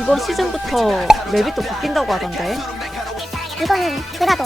이번 시즌부터 맵이 또 바뀐다고 하던데. 이거는 그라도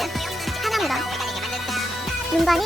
하나입니다. 눈반이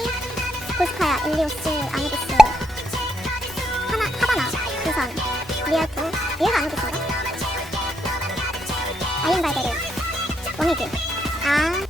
골스카야, 일리오스, 아누비스, 하나, 하바나, 부산, 리알토, 얘가 아누비스인가? 아이언바이데르, 원미드. 아?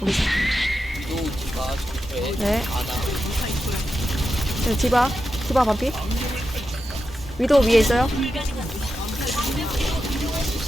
우리 또 디바 왜 네. 네, 디바 디바 반피 위도 위에 있어요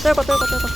떨고 떨고 떨고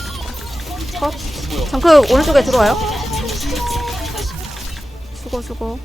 컷 정크 오른쪽에 들어와요 수고 수고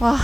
와.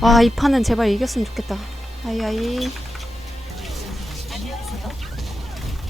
와, 이 판은 제발 이겼으면 좋겠다. 아이, 아이.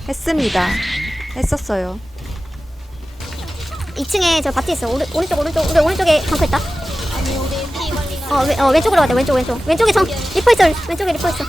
했습니다. 했었어요. 2층에 저 바티 있어. 오른, 오른쪽, 오른쪽, 우리 오른쪽에 방크 있다. 어, 왼, 어, 왼쪽으로 가자, 왼쪽, 왼쪽. 왼쪽에 정, 리퍼 있어, 왼쪽에 리퍼 있어.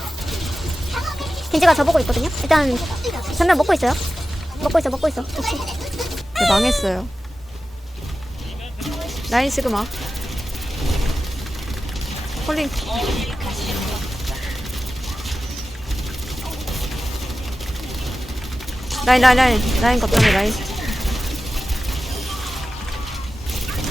겐지가 저 보고 있거든요. 일단, 전면 먹고 있어요. 먹고 있어, 먹고 있어. 네, 망했어요. 라인 시그마. 홀링. 라인 라인 라인 라인 걱정해 라인.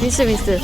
윈스 윈스.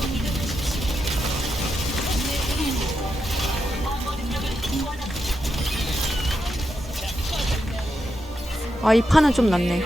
아, 이 판은 좀 낫네.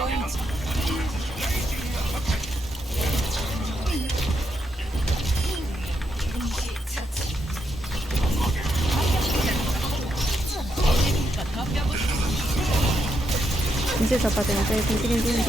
겐지 잡아야 되는데, 겐지, 겐지, 겐지.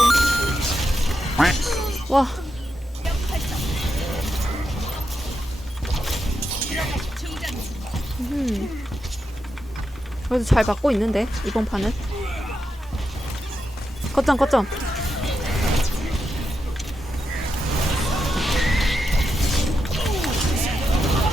와. 음. 그래도 잘 맞고 있는데, 이번 판은. 거점, 거점.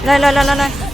라이, 라이, 라이, 라이,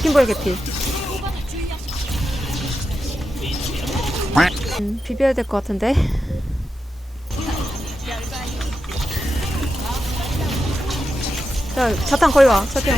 레킹볼 개피. 음, 비벼야 될 것 같은데. 자, 자탄 거의 와. 자탄.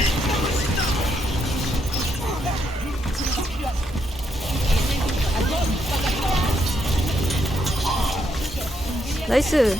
나이스.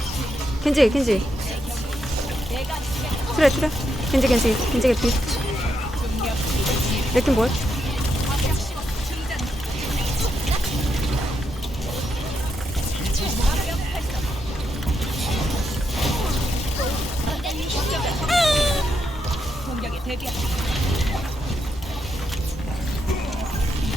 겐지, 겐지. 트레, 트레. 겐지, 겐지. 겐지 개피. 레킹볼.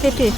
TP.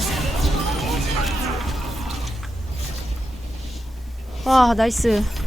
와, 나이스.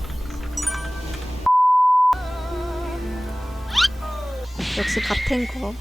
역시 같은 거.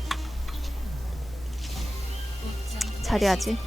잘해야지.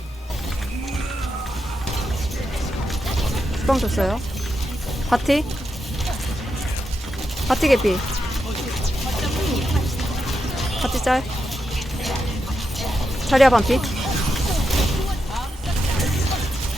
주방 줬어요. 바티. 바티 개피. 바티 짤. 자리야 반피.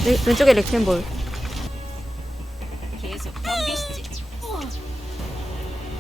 네, 왼쪽에 렉템볼.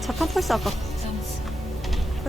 자탄 펄스 아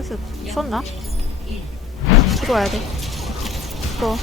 까 펄스 썼나? 들어와야 돼. 이거.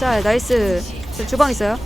자, 나이스. 저 주방 있어요.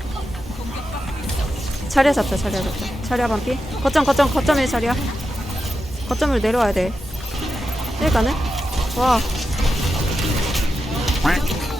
자리야 잡자, 자리야 잡자. 자리야 반피. 거점, 거점, 거점에 자리야. 거점으로 내려와야 돼. 일 가네? 와.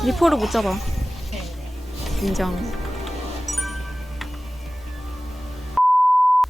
리포를 못 잡아. 인정.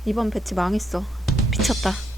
이번 배치 망했어. 미쳤다.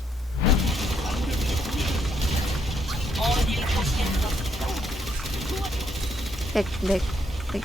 백, 백, 백.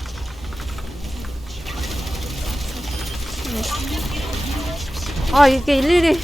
아, 이게 일일이.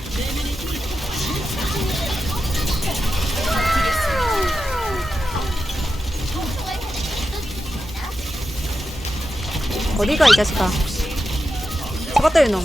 어디가 이 자식아. 잡았다, 이놈.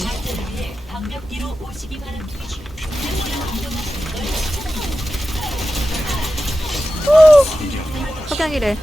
석양이래.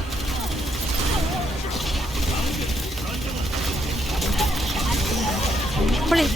홀리.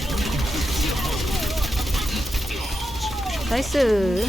나이스.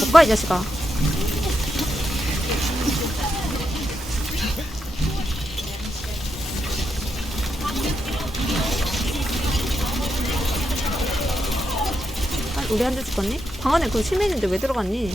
못봐 이 자식아. 우리 한대 죽었니? 방 안에 그 심해 있는데 왜 들어갔니?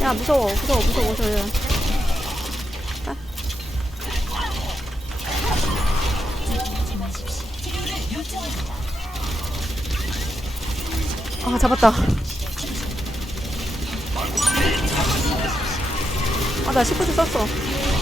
야 무서워 무서워 무서워 무서워 아. 아 잡았다 아나 19초 썼어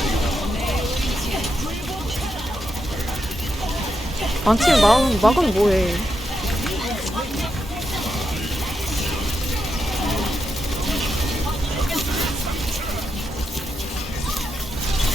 망치면 막은, 막은 뭐해?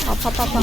아파 아파 아파.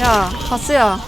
야 바스야.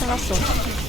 살았어. 아,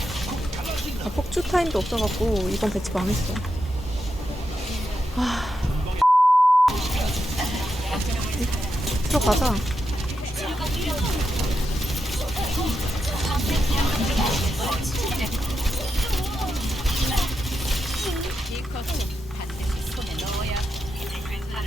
폭주 타임도 없어갖고 이번 배치 망했어. 아. 들어가자.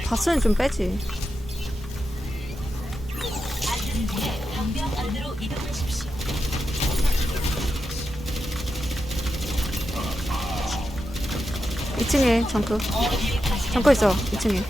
바스는 좀 빼지. 이층에 정크. 정크 있어. 2층에.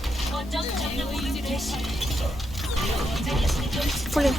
폴리.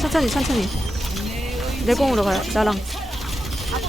천천히 천천히. 내 공으로 가요. 나랑.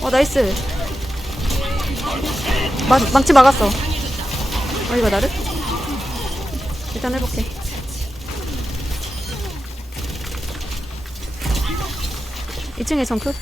어 나이스. 막, 망치 막았어. 어, 이거 나를? 일단 해볼게. 이층에 정크?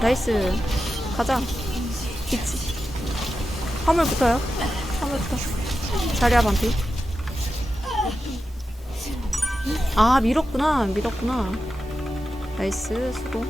나이스. 가자. 이층. 화물 붙어요. 화물 붙어. 자리야, 반피. 아, 밀었구나. 밀었구나. 나이스 수고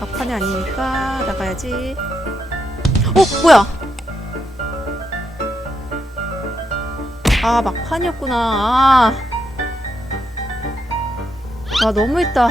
막판이 아니니까 나가야지 어 뭐야 아 막판이었구나 아, 아 너무했다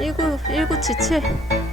19 1977